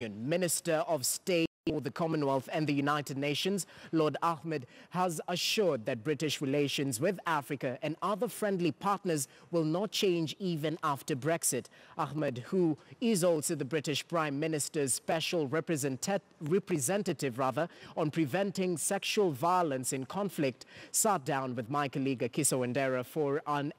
Minister of State for the Commonwealth and the United Nations, Lord Ahmad, has assured that British relations with Africa and other friendly partners will not change even after Brexit. Ahmad, who is also the British Prime Minister's special representative rather, on preventing sexual violence in conflict, sat down with my colleague Kisa Wandera for an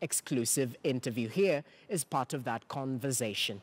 exclusive interview. Here is part of that conversation.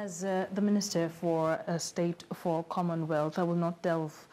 As uh, the Minister for uh, State for Commonwealth, I will not delve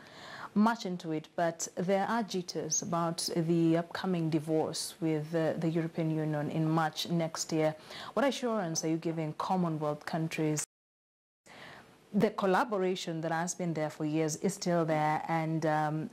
much into it, but there are jitters about the upcoming divorce with uh, the European Union in March next year. What assurance are you giving Commonwealth countries? The collaboration that has been there for years is still there, and um,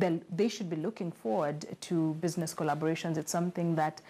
they should be looking forward to business collaborations. It's something that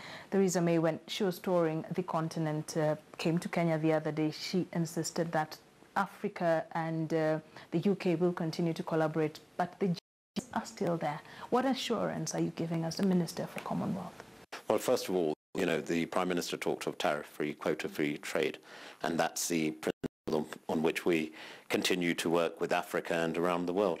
Theresa May, when she was touring the continent, uh, came to Kenya the other day. She insisted that Africa and uh, the UK will continue to collaborate, but the G's are still there. What assurance are you giving as the Minister for Commonwealth? Well, first of all, you know, the Prime Minister talked of tariff-free, quota-free trade, and that's the principle on which we continue to work with Africa and around the world.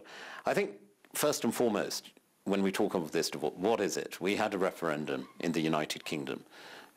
I think First and foremost, when we talk of this divorce, what is it? We had a referendum in the United Kingdom.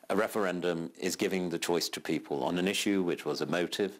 A referendum is giving the choice to people on an issue which was emotive.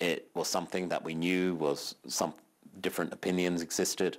It was something that we knew was some different opinions existed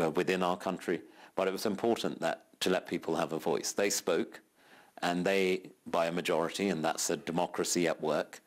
uh, within our country, but it was important that to let people have a voice. They spoke, and they, by a majority, and that's a democracy at work,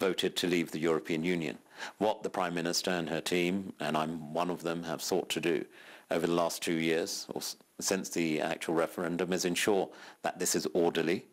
voted to leave the European Union. What the Prime Minister and her team, and I'm one of them, have sought to do over the last two years, or since the actual referendum, is ensure that this is orderly,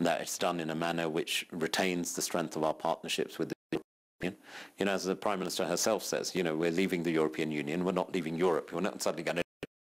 that it's done in a manner which retains the strength of our partnerships with the European. You know, as the Prime Minister herself says, you know, we're leaving the European Union, we're not leaving Europe, we're not suddenly going to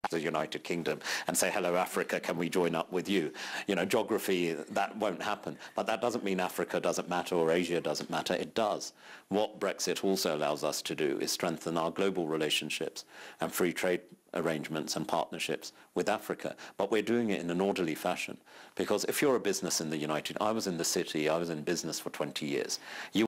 the United Kingdom and say, hello, Africa, can we join up with you? You know, geography, that won't happen. But that doesn't mean Africa doesn't matter or Asia doesn't matter. It does. What Brexit also allows us to do is strengthen our global relationships and free trade arrangements and partnerships with Africa. But we're doing it in an orderly fashion. Because if you're a business in the United, I was in the city, I was in business for 20 years. You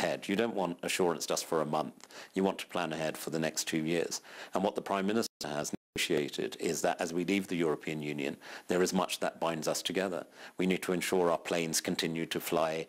ahead. You don't want assurance just for a month. You want to plan ahead for the next two years. And what the Prime Minister has negotiated is that as we leave the European Union, there is much that binds us together. We need to ensure our planes continue to fly,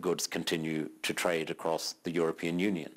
goods continue to trade across the European Union.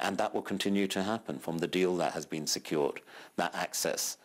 And that will continue to happen from the deal that has been secured, that access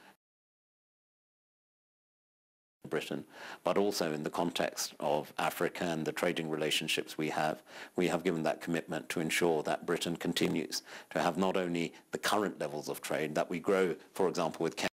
Britain, but also in the context of Africa and the trading relationships we have, we have given that commitment to ensure that Britain continues to have not only the current levels of trade, that we grow, for example, with the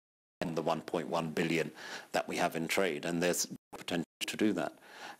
1.1 billion that we have in trade, and there's potential to do that.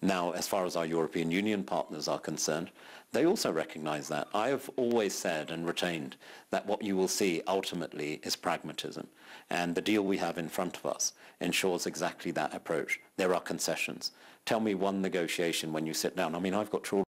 Now, as far as our European Union partners are concerned, they also recognize that. I have always said and retained that what you will see ultimately is pragmatism. And the deal we have in front of us ensures exactly that approach. There are concessions. Tell me one negotiation when you sit down. I mean, I've got children.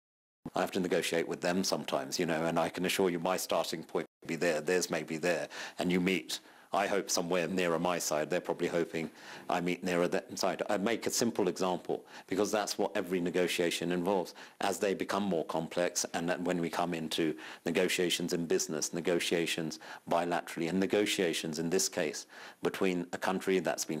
I have to negotiate with them sometimes, you know, and I can assure you my starting point may be there, theirs may be there, and you meet I hope somewhere nearer my side. They're probably hoping I meet nearer that side. I make a simple example because that's what every negotiation involves. As they become more complex and when we come into negotiations in business, negotiations bilaterally, and negotiations in this case between a country that's been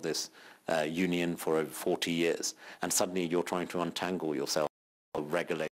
this uh, union for over 40 years, and suddenly you're trying to untangle yourself, of regulate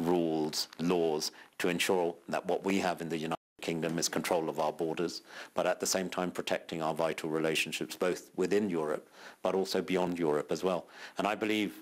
rules, laws, to ensure that what we have in the United Kingdom is control of our borders, but at the same time protecting our vital relationships both within Europe, but also beyond Europe as well. And I believe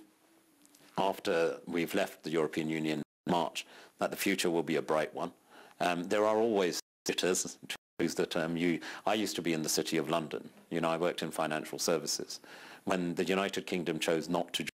after we've left the European Union in March, that the future will be a bright one. Um, there are always jitters, to use the term. You, I used to be in the City of London. You know, I worked in financial services. When the United Kingdom chose not to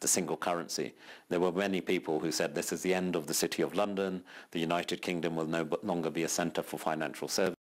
the single currency. There were many people who said this is the end of the City of London, the United Kingdom will no longer be a centre for financial services,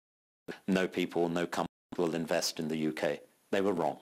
no people, no company will invest in the UK. They were wrong.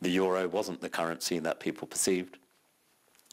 The euro wasn't the currency that people perceived.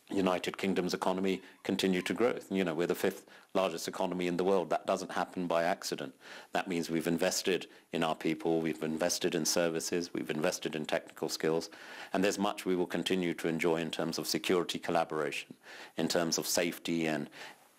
United Kingdom's economy continued to grow. You know, we're the fifth largest economy in the world. That doesn't happen by accident. That means we've invested in our people, we've invested in services, we've invested in technical skills, and there's much we will continue to enjoy in terms of security collaboration, in terms of safety and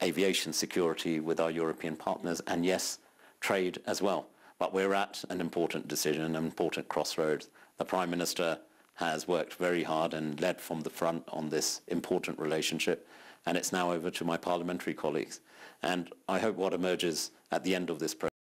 aviation security with our European partners, and yes, trade as well. But we're at an important decision, an important crossroads. The Prime Minister has worked very hard and led from the front on this important relationship, and it's now over to my parliamentary colleagues. And I hope what emerges at the end of this process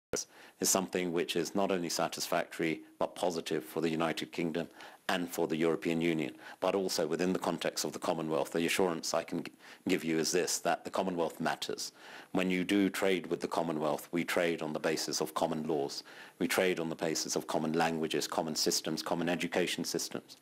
is something which is not only satisfactory but positive for the United Kingdom and for the European Union, but also within the context of the Commonwealth. The assurance I can give you is this, that the Commonwealth matters. When you do trade with the Commonwealth, we trade on the basis of common laws. We trade on the basis of common languages, common systems, common education systems.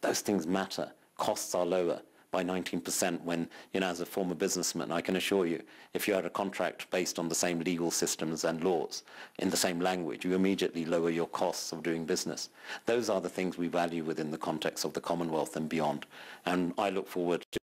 Those things matter. Costs are lower by 19% when, you know, as a former businessman, I can assure you, if you had a contract based on the same legal systems and laws in the same language, you immediately lower your costs of doing business. Those are the things we value within the context of the Commonwealth and beyond. And I look forward to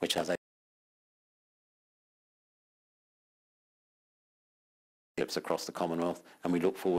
which has a across the Commonwealth, and we look forward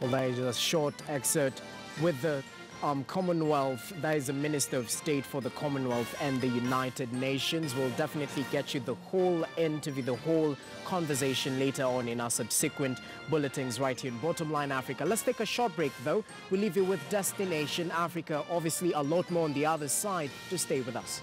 Well, there is a short excerpt with the um, Commonwealth. there is a Minister of State for the Commonwealth and the United Nations. We'll definitely get you the whole interview, the whole conversation later on in our subsequent bulletins right here in Bottom Line Africa. Let's take a short break, though. We'll leave you with Destination Africa. Obviously, a lot more on the other side. Just stay with us.